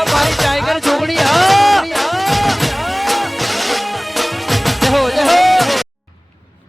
આ મારી ટાઈગર છોકરી હા. જય હો જય હો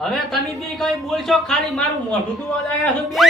હવે તમે બી કઈ બોલશો? ખાલી મારું મોઢું તો આવ્યા છો બે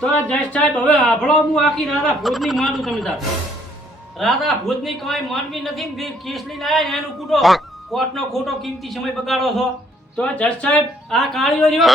તો જય સાહેબ હવે આભળો હું આખી રાધા ભોજની માનું તમે તાર રાધા ભોજની કઈ માનવી નથી કેસ લઈને આયા એનું કૂટો. કોર્ટનો ખોટો કિંમતી સમય બગાડો છો. તો જજ સાહેબ આ કાળીઓ રહ્યો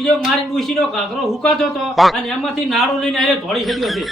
એ જો મારી ડૂસીનો ઘાઘરો હુકાતો હતો અને એમાંથી નાડું લઈને આયો ધોળી ચડ્યો છે.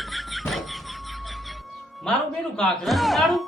મારું બેનું ઘાઘરાનું નાડું.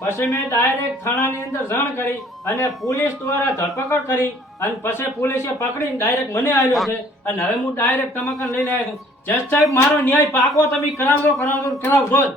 પછી મેં ડાયરેક્ટ થાણાની અંદર જાણ કરી અને પોલીસ દ્વારા ધરપકડ કરી અને પછી પોલીસે પકડીને ડાયરેક્ટ મને આવ્યો છે. અને હવે હું ડાયરેક્ટ તમાકન લઈને આવ્યો છું. જજ સાહેબ મારો ન્યાય પાકો તમે કરાવજો કરાવજો કરાવજો જ.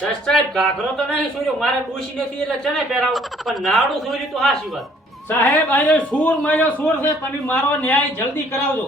સાહેબ ઘાઘરો તો નહીં સોર્યો. મારે ડોશી નથી એટલે ચને પહેરાવો. પણ નાડું સોર્યું તો હા શિવા સાહેબ આજે સૂર મળ્યો સૂર છે. તમે મારો ન્યાય જલ્દી કરાવજો.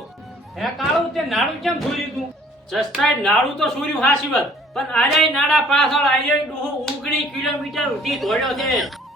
હે કાળું તે નાડું કેમ સોર્યું તું જજ નાડું તો સુર્યું હા શિવા પણ આજે નાડા પાછળ આજે ડોહો ઓગણી કિલોમીટર સુધી દોડ્યો છે.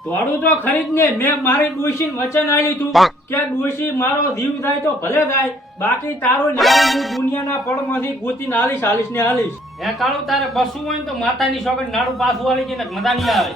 દોડું તો ખરીદ ને. મેં મારી ડોશી વચન આપ્યું તું કે ડોશી મારો જીવ થાય તો ભલે થાય બાકી તારો ન્યાય હું દુનિયાના પડમાંથી ગોતી હાલીશ હાલીશ ને હાલીશ એ કાળું તારે બસવું હોય તો માતાની સોગંદ નાડું પાછું હાલી જઈને મજા નહીં આવે.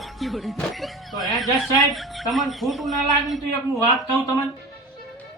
તો એ જસ સાહેબ તમને ખોટું ના લાગે તો એક હું વાત કહું તમને.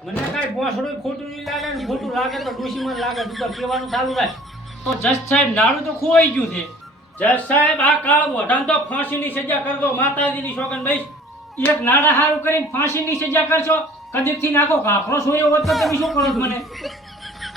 મને કઈ ભોસડું ખોટું નહીં લાગે ને ખોટું લાગે તો ડોશીમાં લાગે તું તો કહેવાનું ચાલુ રાખ. તો જસ સાહેબ નાડું તો ખોવાઈ ગયું છે. જજ સાહેબ, આ કાળ મોઢાને તો ફાંસીની સજા કરી દો માતાજીની શોકન દઈશ એક નાડા હારું કરીને ફાંસીની સજા કરશો? કદીપથી નાખો કાફરો સોયો હોત તો તમે શું કરો છો મને?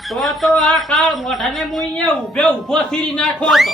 તો તો આ કાળ મોઢાને હું અહીંયા ઊભે ઊભો થીરી નાખો તો.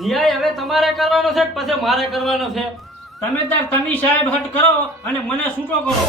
ન્યાય હવે તમારે કરવાનો છે પછી મારે કરવાનો છે? તમે ત્યાં તમે સાહેબ હટ કરો અને મને છૂટો કરો.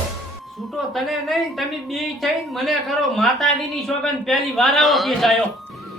છૂટો તને નહીં, તમે બે થઈ મને કરો. માતાજીની સોગંદ પહેલી વાર આવો કેસ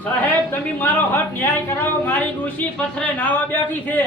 સાહેબ તમે મારો હક ન્યાય કરાવો મારી ડોશી પથરે નાવા બેઠી છે.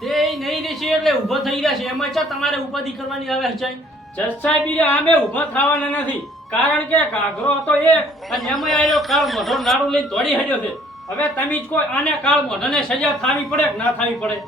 તે નહીં રહેશે એટલે ઊભો થઈ રહેશે એમાં છે તમારે ઉપાધિ કરવાની આવે છે જજ સાહેબ ઈ આમે ઊભો થવાના નથી. કારણ કે ઘાઘરો હતો એ અને એમાં આવ્યો કાળ મોઢો નાડુ લઈને દોડી હડ્યો છે. હવે તમે જ કોઈ આને કાળ મોઢાને સજા થાવી પડે કે ના થાવી પડે?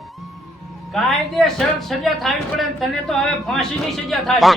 કાયદેસર સજા થાવી પડે તને તો હવે ફાંસીની સજા થાય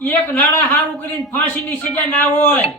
છે એક નાણા સારું કરીને ફાંસીની સજા ના હોય.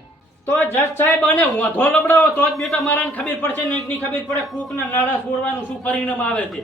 તો જજ સાહેબ અને વધો લબડાવો તો જ બેટા મારાને ખબર પડશે નહીં ની ખબર પડે કોકના નાડા છોડવાનું શું પરિણામ આવે છે.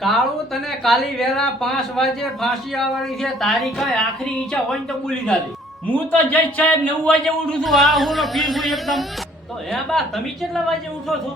કાળું તને કાલી વેલા પાંચ વાગે ફાંસી આવવાની છે તારી કઈ આખરી ઈચ્છા હોય ને તો બોલી જાજે હું તો જજ સાહેબ નવ વાગે ઉઠું છું આ હું ફીલ છું એકદમ. તો હે બા તમે કેટલા વાગે ઉઠો છો?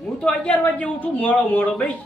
હું તો અગિયાર વાગે ઉઠું મોડો મોડો ભાઈ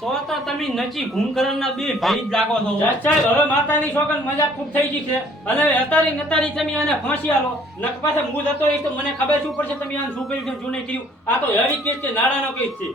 તો તો તમે નચી ઘૂમકરણના બે ભાઈ જ લાગો છો. સાહેબ હવે માતાની સોગંદ મજા ખૂબ થઈ ગઈ છે. અને અતારી નતારી તમે આને ફાંસી આલો. નક પાસે હું જતો રહી તો મને ખબર શું પડશે તમે આને શું કર્યું છે શું નહીં કર્યું. આ તો હેવી કેસ છે નાડાનો કેસ છે.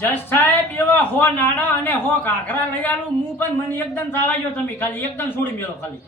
જજ સાહેબ એવા હો નાડા અને હો ઘાઘરા લઈ આલું હું પણ મને એકદમ ચાલાયો તમે ખાલી એકદમ છોડી મેળો ખાલી.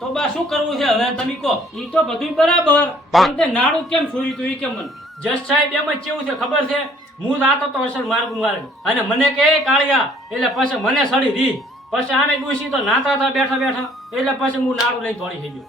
તો બા શું કરવું છે હવે તમે કહો. ઈ તો બધું બરાબર. પણ તે નાડું કેમ છોડ્યું તું ઈ કેમ મને? જજ સાહેબ એમ જ કેવું છે ખબર છે? હું જાતો તો અસલ માર્ગ મારે અને મને કે "એ કાળિયા એટલે પછી મને સડી દી. પછી આને ડૂસી તો નાતા હતા બેઠા બેઠા. એટલે પછી હું નાડું લઈને દોડી થઈ ગયો.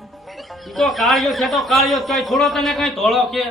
તો કાળિયો છે તો કાળિયો કઈ થોડો તને કઈ ધોળો કે.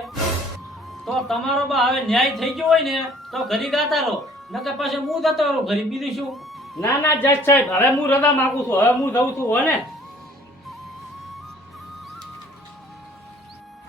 તો તમારો બા હવે ન્યાય થઈ ગયો હોય ને તો ઘરી ગાતા રહો. નકર પછી હું જતો રહું ઘરી બીજું શું? ના ના જજ સાહેબ હવે હું રજા માગું છું હવે હું જઉં છું હો ને.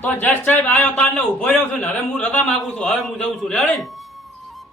તો જજ સાહેબ આયો તારને ઊભો રહ્યો છું ને હવે હું રજા માગું છું હવે હું જઉં છું. રેડી?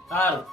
સારું